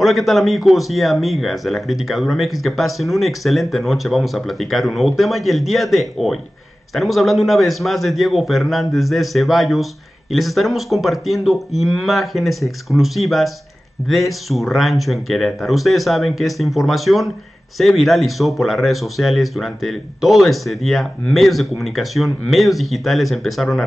Hola, ¿qué tal amigos y amigas de la Crítica Dura MX? Que pasen una excelente noche. Vamos a platicar un nuevo tema y el día de hoy estaremos hablando una vez más de Diego Fernández de Ceballos y les estaremos compartiendo imágenes exclusivas de su rancho en Querétaro. Ustedes saben que esta información se viralizó por las redes sociales durante todo este día. Medios de comunicación, medios digitales empezaron a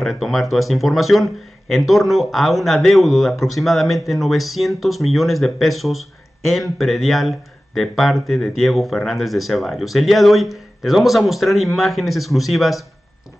retomar toda esta información en torno a una deuda de aproximadamente 900 millones de pesos en predial de parte de Diego Fernández de Ceballos. El día de hoy les vamos a mostrar imágenes exclusivas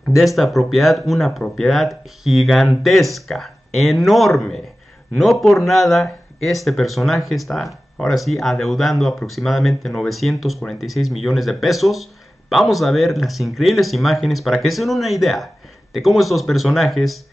de esta propiedad, una propiedad gigantesca, enorme. No por nada este personaje está ahora sí adeudando aproximadamente 946 millones de pesos. Vamos a ver las increíbles imágenes para que se den una idea de cómo estos personajes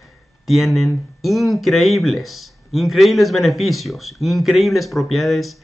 tienen increíbles, increíbles beneficios, increíbles propiedades.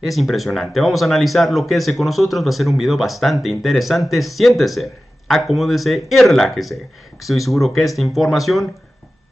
Es impresionante. Vamos a analizar lo que es con nosotros. Va a ser un video bastante interesante. Siéntese, acomódese y relájese. Estoy seguro que esta información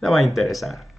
le va a interesar.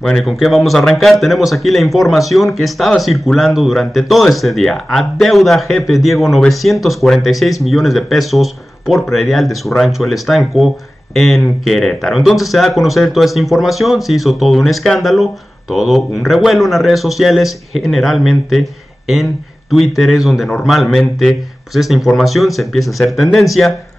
Bueno, ¿y con qué vamos a arrancar? Tenemos aquí la información que estaba circulando durante todo este día. A deuda jefe Diego 946 millones de pesos por predial de su rancho El Estanco en Querétaro. Entonces se da a conocer toda esta información, se hizo todo un escándalo, todo un revuelo en las redes sociales, generalmente en Twitter es donde normalmente pues esta información se empieza a hacer tendencia.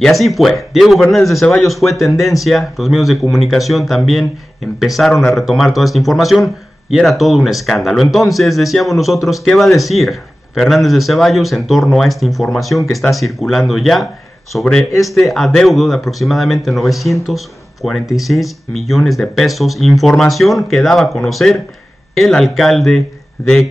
Y así fue. Diego Fernández de Ceballos fue tendencia, los medios de comunicación también empezaron a retomar toda esta información y era todo un escándalo. Entonces decíamos nosotros, ¿qué va a decir Fernández de Ceballos en torno a esta información que está circulando ya sobre este adeudo de aproximadamente 946 millones de pesos? Información que daba a conocer el alcalde de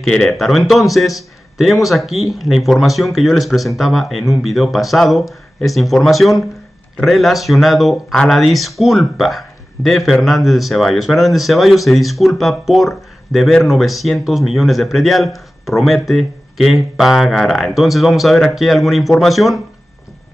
Querétaro. Entonces, tenemos aquí la información que yo les presentaba en un video pasado esta información relacionado a la disculpa de Fernández de Ceballos. Fernández de Ceballos se disculpa por deber 900 millones de predial, promete que pagará. Entonces vamos a ver aquí alguna información.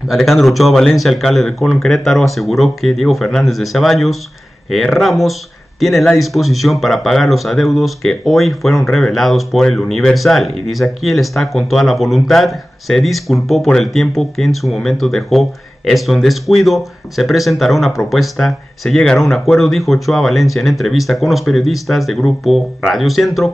Alejandro Ochoa Valencia, alcalde de Colón Querétaro, aseguró que Diego Fernández de Ceballos eh, Ramos tiene la disposición para pagar los adeudos que hoy fueron revelados por el Universal. Y dice aquí, él está con toda la voluntad, se disculpó por el tiempo que en su momento dejó esto en descuido, se presentará una propuesta, se llegará a un acuerdo, dijo Ochoa Valencia en entrevista con los periodistas de grupo Radio Centro,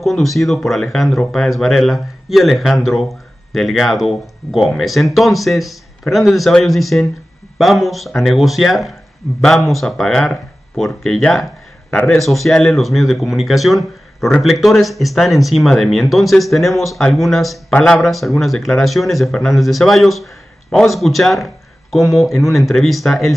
conducido por Alejandro Páez Varela y Alejandro Delgado Gómez. Entonces, Fernández de Ceballos dicen, vamos a negociar, vamos a pagar, porque ya las redes sociales, los medios de comunicación, los reflectores están encima de mí. Entonces tenemos algunas palabras, algunas declaraciones de Fernández de Ceballos. Vamos a escuchar cómo en una entrevista él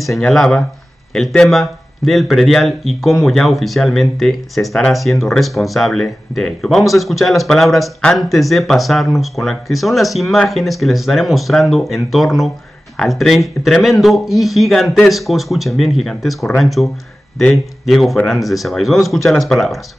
señalaba el tema del predial y cómo ya oficialmente se estará haciendo responsable de ello. Vamos a escuchar las palabras antes de pasarnos con las que son las imágenes que les estaré mostrando en torno al tremendo y gigantesco, escuchen bien, gigantesco rancho de Diego Fernández de Ceballos. Vamos a escuchar las palabras.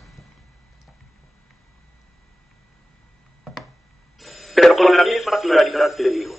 Pero con la misma claridad te digo,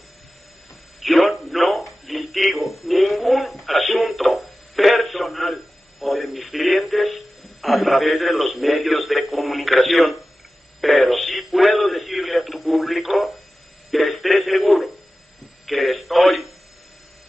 yo no litigo ningún asunto personal o de mis clientes a través de los medios de comunicación, pero sí puedo decirle a tu público que esté seguro que estoy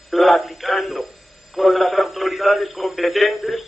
platicando con las autoridades competentes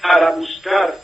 para buscar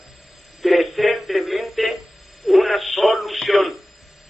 decentemente una solución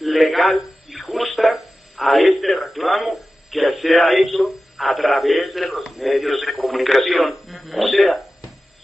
legal y justa a este reclamo que se ha hecho a través de los medios de comunicación. O sea,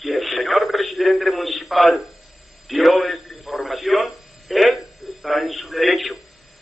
si el señor presidente municipal dio esta información, él está en su derecho,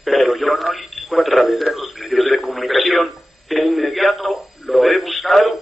pero yo no lo a través de los medios de comunicación. De inmediato lo he buscado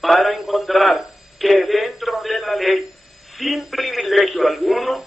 para encontrar que dentro de la ley, sin privilegio alguno,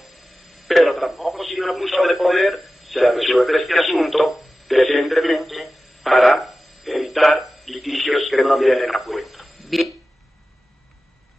pero tampoco sin abuso de poder, se resuelve este asunto decentemente para evitar litigios que no vienen a cuenta.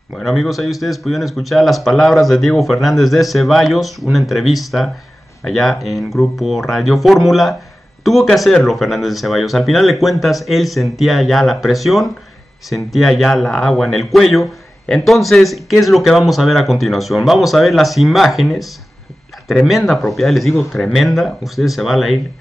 Bueno ahí ustedes pudieron escuchar las palabras de Diego Fernández de Ceballos, una entrevista allá en Grupo Radio Fórmula. Tuvo que hacerlo Fernández de Ceballos. Al final de cuentas, él sentía ya la presión sentía ya la agua en el cuello. Entonces, ¿qué es lo que vamos a ver a continuación? Vamos a ver las imágenes, la tremenda propiedad, les digo tremenda, ustedes se van a ir,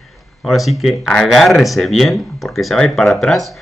ahora sí que agárrese bien, porque se va a ir para atrás.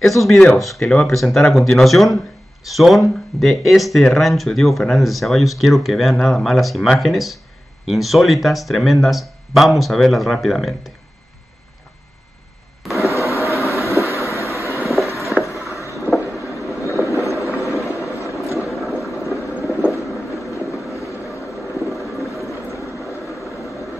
Estos videos que le voy a presentar a continuación son de este rancho de Diego Fernández de Ceballos. Quiero que vean nada más las imágenes, insólitas, tremendas. Vamos a verlas rápidamente.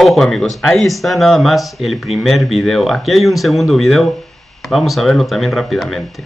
Ojo amigos, ahí está nada más el primer video. Aquí hay un segundo video, vamos a verlo también rápidamente.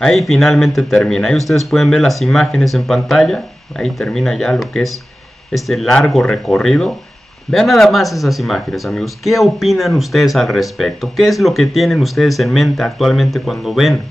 Ahí finalmente termina. Ahí ustedes pueden ver las imágenes en pantalla. Ahí termina ya lo que es este largo recorrido. Vean nada más esas imágenes, amigos. ¿Qué opinan ustedes al respecto? ¿Qué es lo que tienen ustedes en mente actualmente cuando ven?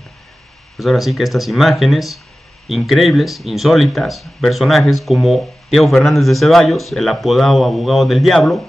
Pues ahora sí que estas imágenes increíbles, insólitas, personajes como Diego Fernández de Ceballos, el apodado abogado del diablo,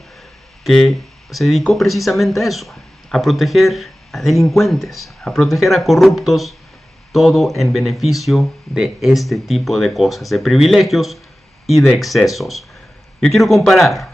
que se dedicó precisamente a eso, a proteger a delincuentes, a proteger a corruptos, todo en beneficio de este tipo de cosas, de privilegios y de excesos. Yo quiero comparar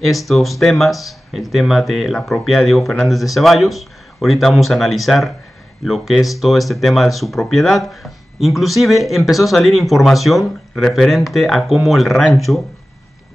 estos temas, el tema de la propiedad de Diego Fernández de Ceballos, ahorita vamos a analizar lo que es todo este tema de su propiedad. Inclusive empezó a salir información referente a cómo el rancho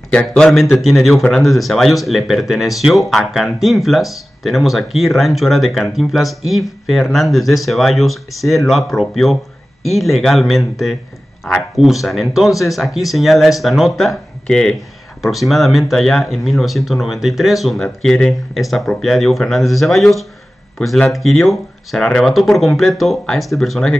que actualmente tiene Diego Fernández de Ceballos le perteneció a Cantinflas, tenemos aquí Rancho era de Cantinflas y Fernández de Ceballos se lo apropió ilegalmente, acusan. Entonces aquí señala esta nota que aproximadamente allá en 1993, donde adquiere esta propiedad Diego Fernández de Ceballos, pues la adquirió, se la arrebató por completo a este personaje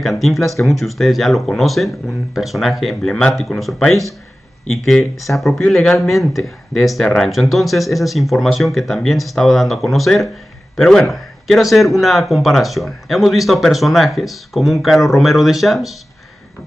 Cantinflas, que muchos de ustedes ya lo conocen, un personaje emblemático en nuestro país, y que se apropió legalmente de este rancho. Entonces, esa es información que también se estaba dando a conocer. Pero bueno, quiero hacer una comparación. Hemos visto personajes como un Carlos Romero de Shams,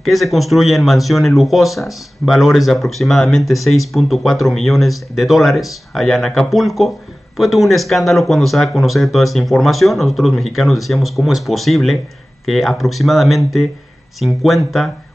que se construyen mansiones lujosas, valores de aproximadamente 6.4 millones de dólares allá en Acapulco. Fue todo un escándalo cuando se da a conocer toda esta información. Nosotros mexicanos decíamos cómo es posible que aproximadamente 50,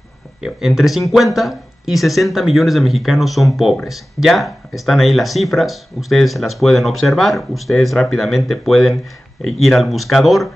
entre 50 y 60 millones de mexicanos son pobres. Ya están ahí las cifras, ustedes las pueden observar, ustedes rápidamente pueden eh, ir al buscador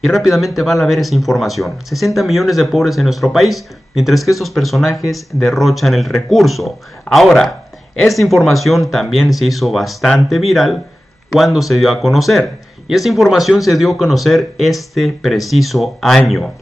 y rápidamente van a ver esa información. 60 millones de pobres en nuestro país, mientras que estos personajes derrochan el recurso. Ahora, esta información también se hizo bastante viral cuando se dio a conocer. Y esta información se dio a conocer este preciso año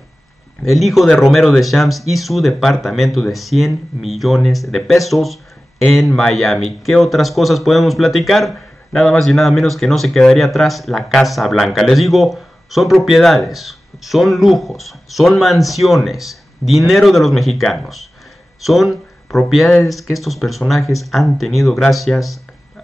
el hijo de Romero de Shams y su departamento de 100 millones de pesos en Miami. ¿Qué otras cosas podemos platicar? Nada más y nada menos que no se quedaría atrás la Casa Blanca. Les digo, son propiedades, son lujos, son mansiones, dinero de los mexicanos. Son propiedades que estos personajes han tenido gracias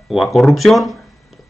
o a corrupción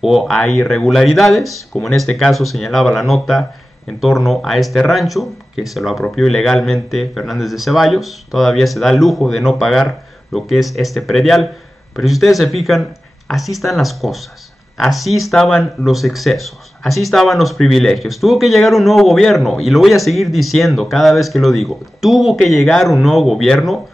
o a irregularidades, como en este caso señalaba la nota en torno a este rancho, que se lo apropió ilegalmente Fernández de Ceballos. Todavía se da el lujo de no pagar lo que es este predial. Pero si ustedes se fijan, así están las cosas. Así estaban los excesos. Así estaban los privilegios. Tuvo que llegar un nuevo gobierno, y lo voy a seguir diciendo cada vez que lo digo. Tuvo que llegar un nuevo gobierno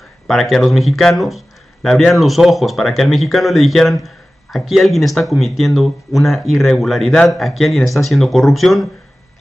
para que a los mexicanos le abrieran los ojos, para que al mexicano le dijeran, aquí alguien está cometiendo una irregularidad, aquí alguien está haciendo corrupción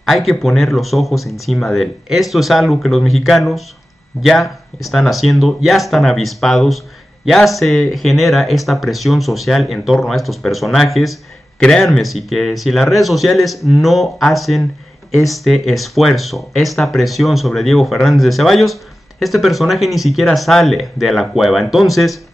hay que poner los ojos encima de él. Esto es algo que los mexicanos ya están haciendo, ya están avispados, ya se genera esta presión social en torno a estos personajes. Créanme, sí que si las redes sociales no hacen este esfuerzo, esta presión sobre Diego Fernández de Ceballos, este personaje ni siquiera sale de la cueva. Entonces,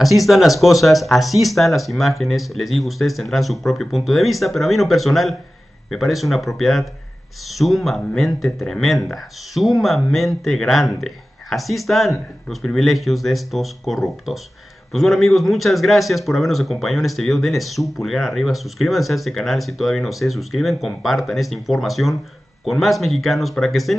así están las cosas, así están las imágenes. Les digo, ustedes tendrán su propio punto de vista, pero a mí en lo personal me parece una propiedad sumamente tremenda, sumamente grande. Así están los privilegios de estos corruptos. Pues bueno amigos, muchas gracias por habernos acompañado en este video. Denle su pulgar arriba, suscríbanse a este canal si todavía no se suscriben, compartan esta información con más mexicanos para que estén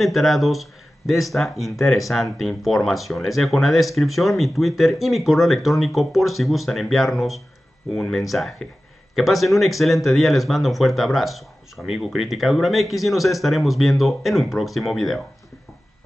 enterados de esta interesante información. Les dejo en la descripción mi Twitter y mi correo electrónico por si gustan enviarnos un mensaje. Que pasen un excelente día, les mando un fuerte abrazo. Su amigo Crítica Duramex y nos estaremos viendo en un próximo video.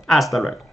Hasta luego.